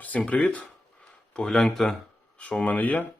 Всім привіт! Погляньте, що в мене є.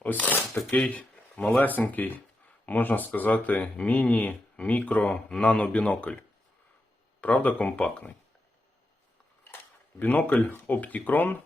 Ось такий малесенький, можна сказати, міні-мікро-нано-бінокль. Правда, компактний. Бінокль Opticron.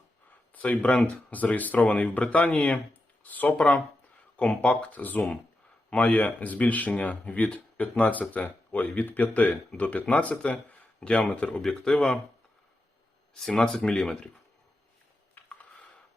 Цей бренд зареєстрований в Британії. Sopra Compact Zoom. Має збільшення від 15, ой, від 5 до 15, діаметр об'єктива 17 мм.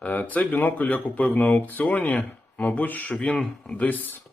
Е, Цей бінокль я купив на аукціоні. Мабуть, що він десь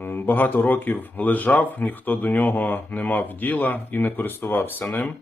багато років лежав, ніхто до нього не мав діла і не користувався ним.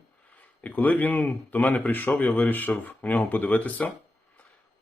І коли він до мене прийшов, я вирішив в нього подивитися.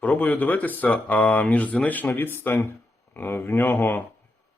Пробую дивитися, а міждзвінична відстань е, в нього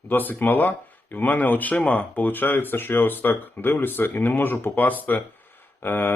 досить мала, і в мене очима виходить, що я ось так дивлюся і не можу попасти е,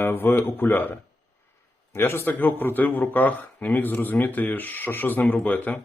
в окуляри. Я щось так його крутив в руках, не міг зрозуміти, що, що з ним робити.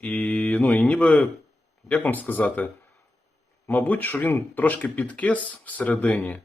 І, ну, і ніби, як вам сказати, мабуть, що він трошки підкис всередині,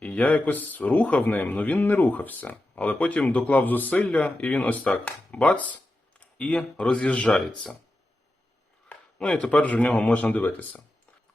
і я якось рухав ним, але він не рухався. Але потім доклав зусилля, і він ось так бац, і роз'їжджається. Ну і тепер вже в нього можна дивитися.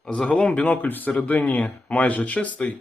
Загалом бінокль всередині майже чистий,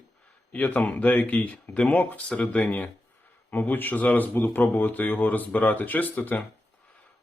є там деякий димок всередині. Мабуть, що зараз буду пробувати його розбирати, чистити.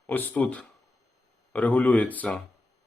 Ось тут регулюється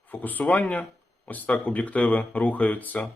фокусування, ось так об'єктиви рухаються.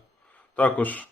Також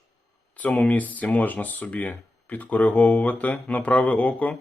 в цьому місці можна собі підкориговувати на праве око.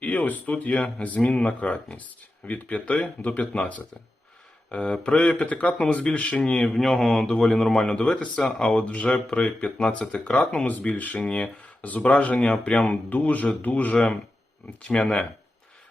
І ось тут є змінна кратність від 5 до 15. Е, При п'ятикратному збільшенні в нього доволі нормально дивитися, а от вже при 15-кратному збільшенні зображення прям дуже-дуже тьмяне.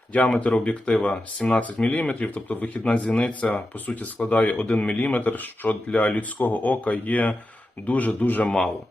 Діаметр об'єктива 17 мм, тобто вихідна зіниця по суті складає 1 мм, що для людського ока є дуже-дуже мало.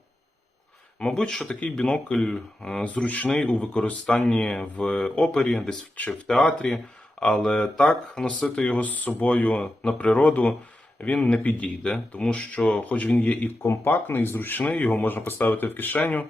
Мабуть, що такий бінокль е, зручний у використанні в опері, десь чи в театрі, але так носити його з собою на природу він не підійде, тому що, хоч він є і компактний, і зручний, його можна поставити в кишеню.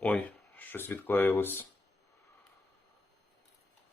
Ой, щось відклеїлось.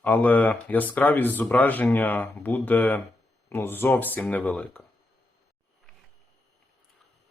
Але яскравість зображення буде ну, зовсім невелика.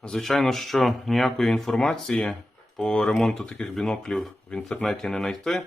Звичайно, що ніякої інформації по ремонту таких біноклів в інтернеті не знайти.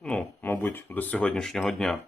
Ну, мабуть, до сьогоднішнього дня.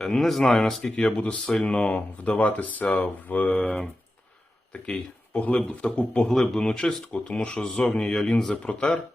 Не знаю, наскільки я буду сильно вдаватися в, е, такий, в таку поглиблену чистку, тому що ззовні я лінзи протер,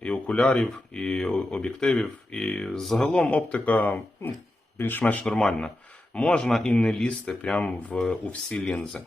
і окулярів, і об'єктивів. І загалом оптика ну, більш-менш нормальна. Можна і не лізти прямо в, у всі лінзи.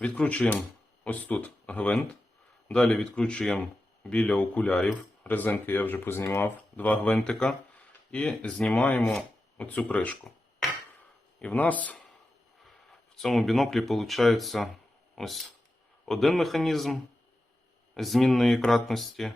Відкручуємо ось тут гвинт. Далі відкручуємо біля окулярів. Резинки я вже познімав, два гвинтика. І знімаємо оцю кришку. І в нас в цьому біноклі виходить ось один механізм змінної кратності.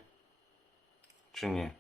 Чи ні?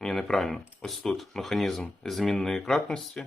Ні, неправильно. Ось тут механізм змінної кратності.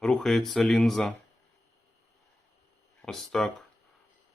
Рухається лінза. Ось так.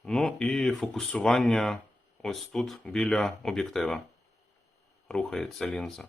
Ну і фокусування ось тут біля об'єктива. Рухається лінза.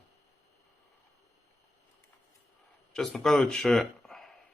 Чесно кажучи,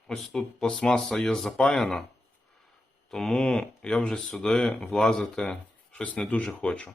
ось тут пластмаса є запаяна, тому я вже сюди влазити щось не дуже хочу.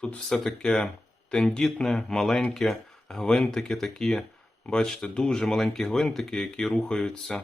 Тут все таке тендітне, маленьке, гвинтики такі, бачите, дуже маленькі гвинтики, які рухаються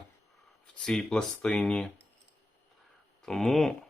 в цій пластині. Тому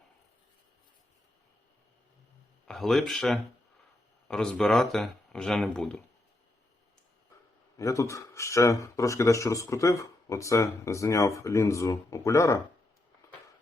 глибше розбирати вже не буду. Я тут ще трошки дещо розкрутив. Оце зняв лінзу окуляра.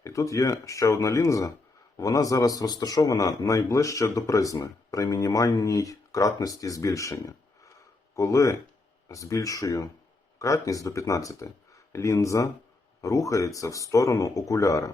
І тут є ще одна лінза. Вона зараз розташована найближче до призми при мінімальній кратності збільшення. Коли збільшую кратність до 15, лінза рухається в сторону окуляра.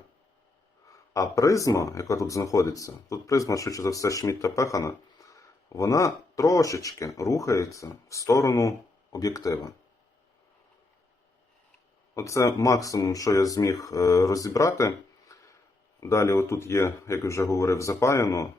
А призма, яка тут знаходиться, тут призма, швидше за все, Шмідта Пехана, вона трошечки рухається в сторону об'єктива. Оце максимум, що я зміг е, розібрати. Далі, отут є, як вже говорив, запаяно.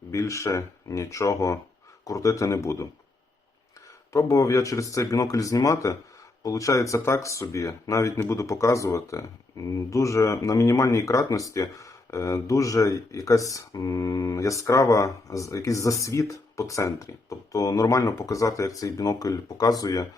Більше нічого крутити не буду. Пробував я через цей бінокль знімати. Получається так собі, навіть не буду показувати. Дуже на мінімальній кратності, е, дуже якась яскрава, якийсь засвіт по центрі. Тобто нормально показати, як цей бінокль показує,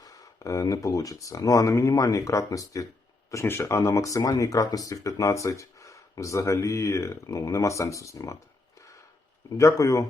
е, не вийде. Ну а на мінімальній кратності, точніше, а на максимальній кратності в 15 взагалі ну, нема сенсу знімати. Дякую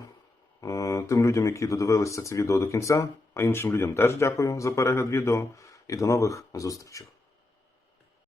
тим людям, які додивилися це відео до кінця, а іншим людям теж дякую за перегляд відео і до нових зустрічей.